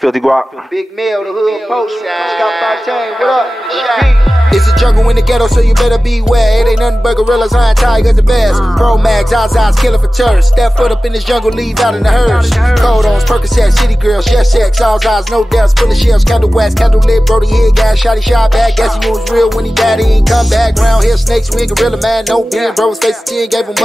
Filthy Guap. Big Mill, the hood post. Scott Fontaine, what up? It's a jungle in the ghetto, so you better beware. It ain't nothing but gorillas, iron tigers, the best. Pro Max, Zaz's killing for church. Step foot up in this jungle, leave out in the hearse. Codons, Percocet, City Girls, yes, sex, all eyes, no deaths. Bullet shells, candle wax, candle lit, Brody hit, gas, shotty shot back. Guess he was real when he died, he ain't come back. Round here, snakes, win, gorilla man, no win. Bro facing 10, gave him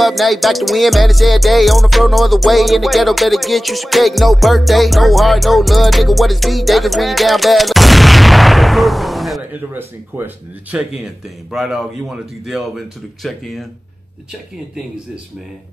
up, now he back to win. Man, it's every day, on the floor, no other way. In the ghetto, better get you some cake, no birthday, no heart, no love, nigga. What is V-Day? Cause we down bad. Curt had an interesting question. The check-in thing. Bry Dog, you wanted to delve into the check-in? The check-in thing is this, man.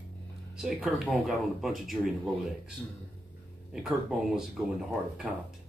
Say Curt Bone got on a bunch of jewelry in the Rolex, mm-hmm. and Curt Bone wants to go in the heart of Compton.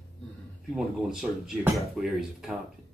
If you want to go in certain geographical areas of Compton,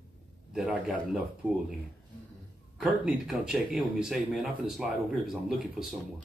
that I got enough pulled in. Mm-hmm. Curt need to come check in with me and say, man, I'm going to slide over here because I'm looking for someone.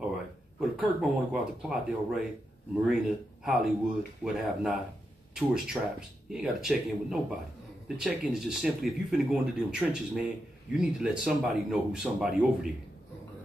All right. But if Curt Bone want to go out to Playa del Rey, Marina, Hollywood, what have not, tourist traps, he ain't got to check in with nobody. The check-in is just simply, if you finna go into them trenches, man, you need to let somebody know who's somebody over there. Okay.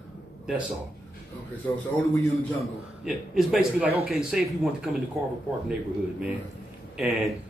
That's all. Okay, so, so only when you're in the jungle. Yeah, it's basically like okay, say if you want to come into Carver Park neighborhood, man, and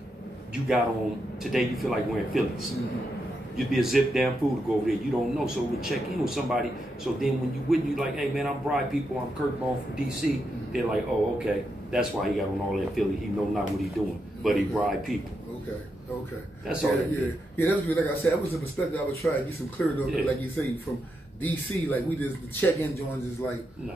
you got on today, you feel like wearing Phillies. Mm-hmm. You'd be a zip damn fool to go over there. You don't know, so we check in with somebody. So then when you with you like, hey man, I'm bribe people. I'm Curt Bone from DC. Mm-hmm. They're like, oh okay, that's why he got on all that Philly. He know not what he doing, but he bribe people. Okay, okay. That's yeah, all that Yeah, is. yeah. That's like I said. That was the perspective I was trying to get some clarity on. 'cause Yeah. Like you say, from DC, like we just the check-in joints is like No.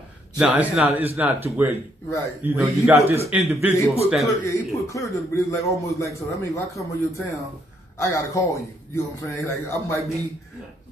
No, it's check-in. not. It's not to where Right. You know, Well, you got this clear- individual yeah, he put standard. Clear, yeah, he put clear to it, but it's like almost like so. I mean, if I come to your town, I gotta call you. You know what I'm saying? Like I might be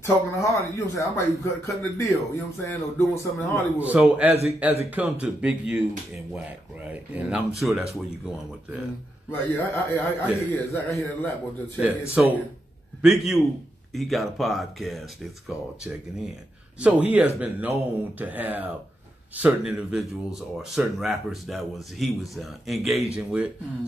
talking to Hardy. You know what I'm saying? I might be cutting a deal. You know what I'm saying? Or doing something in Hollywood. So as it as it comes to Big U and Wack, right? Mm-hmm. And I'm sure that's where you're going with that. Right. Yeah. I I, I, I Yeah. hear yeah. Exactly. I hear that a lot. But the check-in. Yeah. So check-in. Big U, he got a podcast. It's called Checking In. So he has been known to have certain individuals or certain rappers that was he was uh, engaging with. Mm-hmm.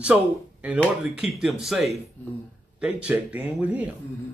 So in order to keep them safe, mm-hmm. they checked in with him. Mm-hmm.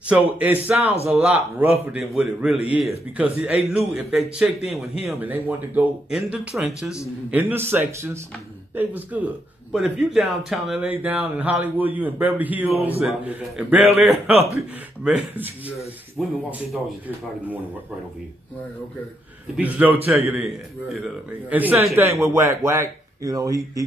So it sounds a lot rougher than what it really is because they knew if they checked in with him and they wanted to go in the trenches, in the sections, they was good. But if you downtown LA, down in Hollywood, you in Beverly Hills Yeah, and, you out there. and Bel Air, man, Yes. Women walk their dogs at three o'clock in the morning right, right over here. Right. Okay. The beach. there's no checking in. Right. You know what I mean? Right. And same thing with Wack. Wack, you know, he, he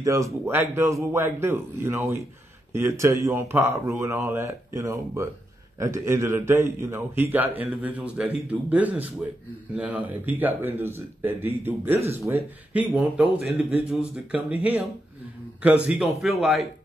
does what Wack does what Wack do. You know, he he'll tell you on power rule and all that, you know, but at the end of the day, you know, he got individuals that he do business with. Mm-hmm. Now, if he got individuals that he do business with, he want those individuals to come to him mm-hmm. Because he gonna feel like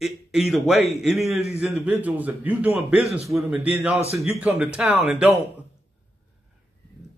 e- either way, any of these individuals, if you doing business with them and then all of a sudden you come to town and don't,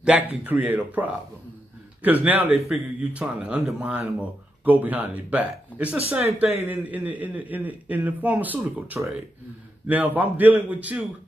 that can create a problem. Mm-hmm. Because now they figure you trying to undermine them or go behind their back. Mm-hmm. It's the same thing in in the, in the, in the, in the pharmaceutical trade. Mm-hmm. Now, if I'm dealing with you,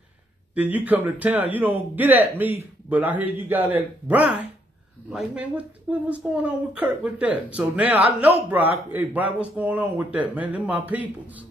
then you come to town. You don't get at me, but I hear you got that Bry. Like, man, what, what what's going on with Kurt with that? So now I know Brock. Hey, Bry, what's going on with that, man? Them my peoples.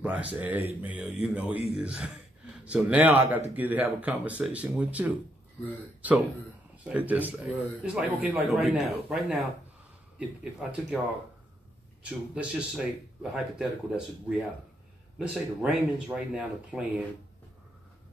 Bry said, hey, man, you know he is. so now I got to get to have a conversation with you. Right. So Same it just thing. Right. It's like okay, like No right now, deal. right now, if if I took y'all to let's just say a hypothetical that's a reality. Let's say the Raymonds right now are playing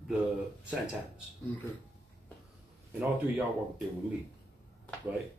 the Santanas, Okay. and all three of y'all walk up there with me, right?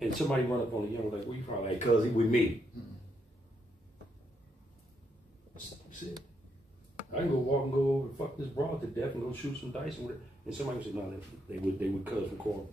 And somebody run up on the young like, where you from? Like, cuz he with me. That's that's it. I can go walk and go over and fuck this broad to death and go shoot some dice and whatever. And somebody would say, no, they, they would they would cuz from mm. Corbin.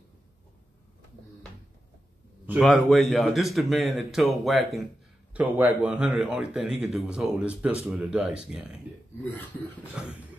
By the way, y'all, this the man that told Wack and told Wack 100 the only thing he could do was hold his pistol in the dice game.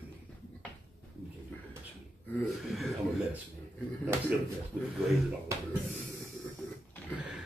I'm a mess, man. I'm still a mess with the grades all that.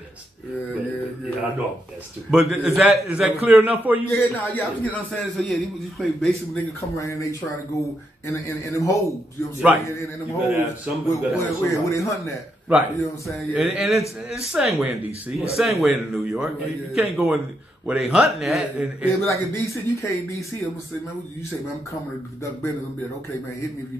Best. Yeah, But, yeah, yeah. I know that's too. But is that is that clear enough for you? Yeah, no, yeah, I was getting understanding. So yeah, he just play basic nigga come around and they trying to go in in, in them holes. You know what I'm Right. saying? In, in them You holes. some- where, where, where, where they hunting at. Right. You know what I'm saying? Yeah. And, and it's it's same way in DC, the Right. same way in New York. Right, you yeah. can't go in where they hunting yeah, at. And, yeah, but like in DC, you can't in DC. I'm gonna say, man, you say, man, I'm coming to conduct business. I'm be like, okay, man, hit me if you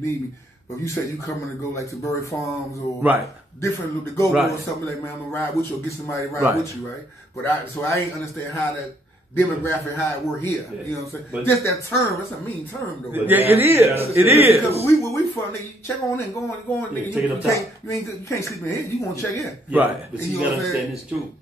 need me. But if you said you coming to go like to Barry Farms or Right. different to go Right. or something like man, I'm gonna ride with you or get somebody to ride Right. with you, right? But I so I ain't understand how that demographic how it work here. Yeah. You know what I'm saying? But- Just that term, that's a mean term though. But Yeah, it is. It is. Because is. we where we from, nigga, check on in, go on, go on, Yeah, nigga. take You, it you up can't, top. you ain't, you can't sleep in here. You gonna check in. Yeah, Right. But see, You you know gotta what I'm understand this too.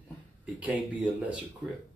It can't be a lesser crip.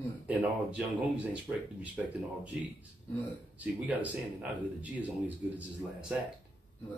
Hmm. And all young homies ain't respect, respecting all G's. Right. See, we got a saying in our hood, the G is only as good as his last act.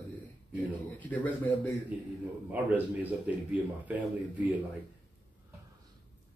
Yeah. You know. keep that resume updated. You, you know, my resume is updated via my family and via like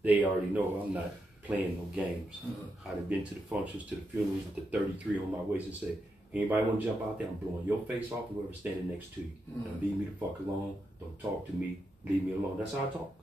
they already know I'm not playing no games. Uh-huh. I'd have been to the functions, to the funerals with the 33 on my waist and say, anybody want to jump out there? I'm blowing your face off, whoever's standing next to you. Uh-huh. Now leave me the fuck alone. Don't talk to me. Leave me alone. That's how I talk.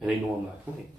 And they know I'm not playing.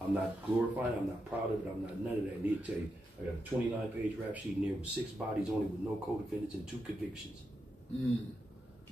I'm not glorifying. I'm not proud of it. I'm not none of that. I need to tell you, I got a 29 page rap sheet in there with six bodies only with no co-defendants and two convictions. Mm.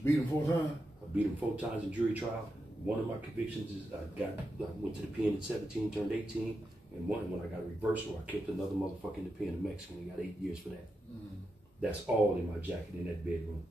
Beat him four times. I beat him four times in jury trial. One of my convictions is I got I went to the pen at 17, turned 18, and one when I got a reversal, I kept another motherfucker in the pen, a Mexican, and got eight years for that. Mm. That's all in my jacket in that bedroom.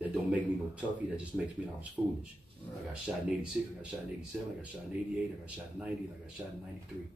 That don't make me no toughie. That just makes me I was foolish. I got shot in 86, I got shot in 87, I got shot in 88, I got shot in 90, I got shot in 93.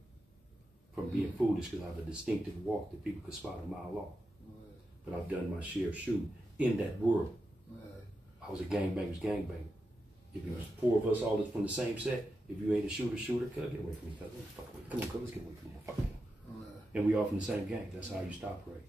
From being mm. foolish because I have a distinctive walk that people could spot a mile off. But I've done my share of shooting in that world. I was a gangbanger's gangbanger. If it was four of us all from the same set, if you ain't a shooter, shooter, cuz get away from me, cuz. Fuck away. Come on, cuz, let's get away from me. Fuck you. And we all from the same gang. That's how I used to operate.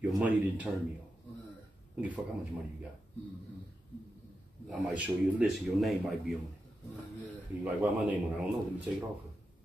Your money didn't turn me on. I don't give a fuck how much money you got. Mm-hmm. Mm-hmm. I might show you a list and your name might be on it. And you're like, why my name on it? I don't know. Let me take it off.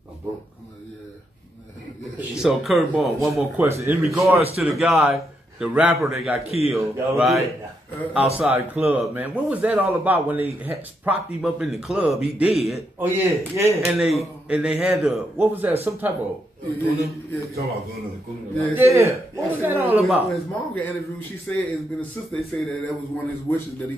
I'm broke. So, Curt Bone, one more question. In regards to the guy, the rapper that got killed, Y'all right? that Outside the club, man. What was that all about when they had, propped him up in the club? He did. Oh, yeah, yeah. And they uh-huh. and they had to, what was that? Some type of, Yeah, yeah, yeah, yeah. Talking about Gunna. Yeah, Yeah. so- What was that all when- about? When his mom got interviewed, she said it's been a sister. They say that that was one of his wishes that he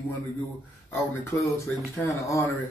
wanted to go out in the club. So he was kind of honoring,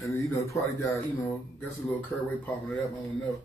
and you know, probably got you know, got some little curve way popping it up. I don't know,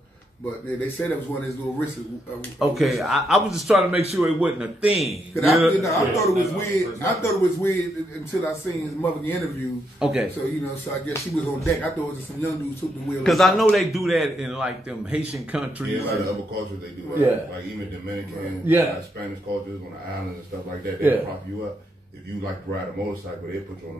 but they, they said it was one of his little wishes. Uh, okay, I, I was just trying to make sure it wasn't a thing. Cause I, You know? you I Yeah. thought it was Yeah. weird. I thought it was weird until I seen his mother get interviewed. Okay. So you know, so I guess she was on deck. I thought it was some young dudes took the wheel. Because I know they do that in like them Haitian countries. Yeah, like the other cultures they do. Like, Yeah. like even Dominican, Yeah. like Spanish cultures on the island and stuff like that. They Yeah. prop you up. If you like to ride a motorcycle, they put you on a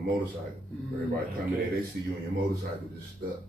motorcycle. Mm-hmm. Everybody come in there, they see you on your motorcycle just stuck.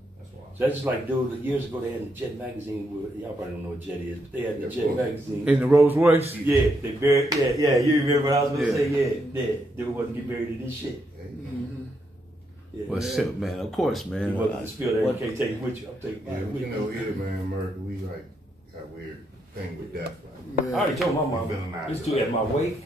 That's. So that's just like, dude, years ago they had the Jet magazine. Where, y'all probably don't know what Jet is, but they had the Of Jet course. magazine. In the Rolls Royce? Yeah, they buried. Yeah, yeah. You remember what I was gonna Yeah. say? Yeah, yeah. They were going to get buried in this shit. Yeah. Mm-hmm. Well, shit, man. Of course, You man. want to just feel that you can't take it with you. I'm taking Yeah, mine with you me. know, here, man, America, we like got weird thing with death. Like, I already told my mom, Villainize this it. dude at my wake, you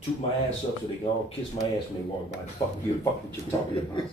toot my ass up so they can all kiss my ass when they walk by. Fuck you, fuck what you're talking about.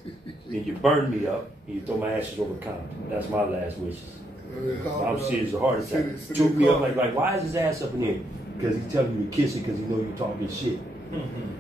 then you burn me up and you throw my ashes over the Compton. That's my last wishes. I'm serious, a heart attack. Toot me up like, like, why is his ass up in here? Because he's telling you to kiss it because he know you're talking shit.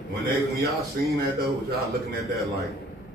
when they when y'all seen that though, was y'all looking at that like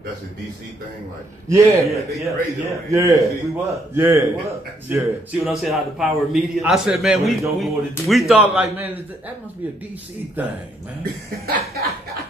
that's a DC thing? Like Yeah. they yeah, crazy yeah, over yeah. We was. Yeah. We was. See, Yeah. see what I'm saying? How the power of media. I said, man, we don't go we, into we thought like, man, that must be a DC thing, man.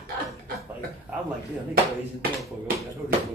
Like, I'm like, damn, they crazy motherfucker.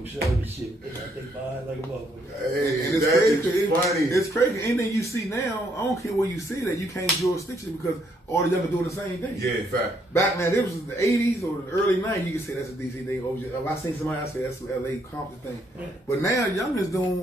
I know show me shit. They got they behind like a motherfucker. Hey, and it's crazy. It's, funny. it's crazy. Anything you see now, I don't care where you see that, you can't jurisdiction because all the young are doing the same thing. Yeah, in fact. Back man, it was the '80s or the early '90s. You can say that's a DC thing. Oh, or if I seen somebody, I say that's a LA Compton thing. But now youngers doing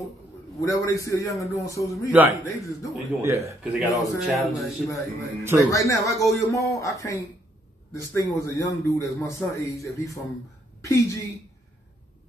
whatever they see a younger doing on social media. Right. They, they just doing They it. doing Yeah. because they got You know all the I'm challenges saying? and Like, shit. like, like, True. like right now, if I go to your mall, I can't This thing was a young dude that's my son age if he from PG,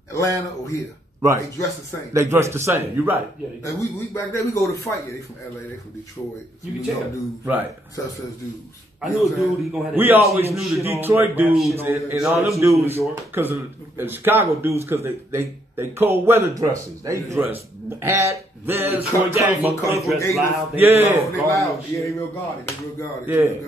Atlanta, or here. Right. They dress the same. They dress the same. You're right. Yeah, they Like we, we back there, we go to fight. Yeah, they from LA, they from Detroit. You can New York tell. dudes, Right. such such dudes. I knew a dude. He gonna have We always knew the Detroit dudes and, and all them dudes, because the Chicago dudes, because they, they they cold weather dresses. They dress hat, vest, Cut- cut- jacket. cut- They cut- dress Gators. loud. They Yeah. dress they guard loud. and Yeah, they real guarded. They real guarded. Yeah, They real we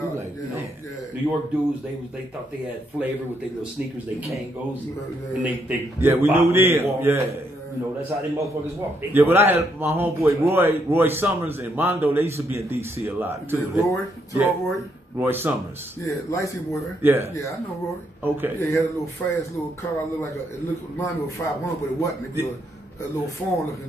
guarded. like, yeah, yeah. New York dudes, they was they thought they had flavor with their little sneakers, they mm-hmm. Kangols, Yeah. Mm-hmm. and they they Yeah, we knew them. Yeah, You know, that's how them motherfuckers walk. They Yeah, but I had my homeboy Roy, Roy Summers and Mondo. They used to be in DC a lot too. Yeah, Roy, They- yeah, Roy. Roy Summers. Yeah, light skinned boy, right? Yeah. Yeah, I know Roy. Okay. Yeah, he had a little fast little car. Looked like a, it looked reminded me of a 500, but it wasn't. It was a, a little phone looking.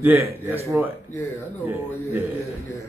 Yeah, that's Roy. Yeah, I know Yeah, Roy. Yeah, yeah. yeah, yeah.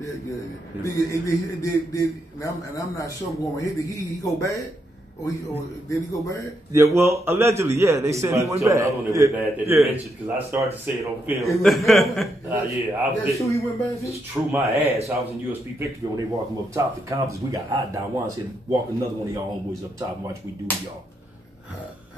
Yeah, yeah, yeah. Did, did, did, did, did, and, I'm, and I'm not sure I'm going to hit. Did he, he go bad? Or, he, or did he go bad? Yeah, well, allegedly, yeah, they said he Might went tell bad. Another one that yeah, went bad that yeah. you mentioned because I started to say it on film. was bad. Uh, yeah, I was That's true. He went bad. It's true, my ass. I was in USB Victory when they walked him up top. The conference, we got hot down one. Said walk another one of y'all homeboys up top and watch what we do to y'all.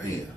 Damn.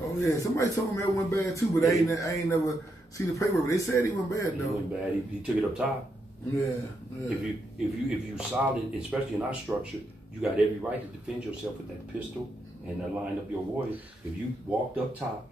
Oh yeah, somebody told me that went bad too, but I ain't I ain't never see the paper. But they said he went bad He though. went bad. He, he took it up top. Yeah, yeah. If you if you if you solid, especially in our structure, you got every right to defend yourself with that pistol and that line up your warrior. If you walked up top,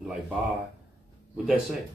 like bye, what that say?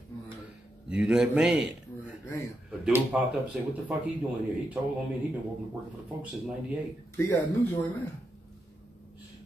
You that man. Right, damn. A dude popped up and said, "What the fuck he doing here?" He told on me, and he been working working for the folks since '98. He got a new joint now.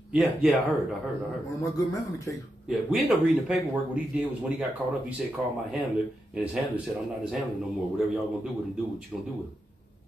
Yeah, yeah, I heard, I heard, I heard. One of my good men on the case. Yeah, we ended up reading the paperwork. What he did was when he got caught up, he said, "Call my handler," and his handler said, "I'm not his handler no more. Whatever y'all gonna do with him, do what you gonna do with him."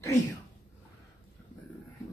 Damn.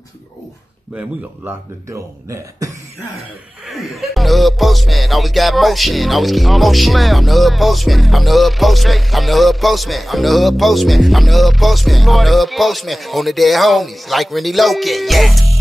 He took over. Man, we gonna lock the door on that. I'm the hood postman, always got motion, always keep motion. I'm the hood postman, I'm the hood postman, I'm the hood postman, I'm the hood postman, I'm the hood postman, I'm the hood postman. On the dead homies, like Rennie Loken, yeah.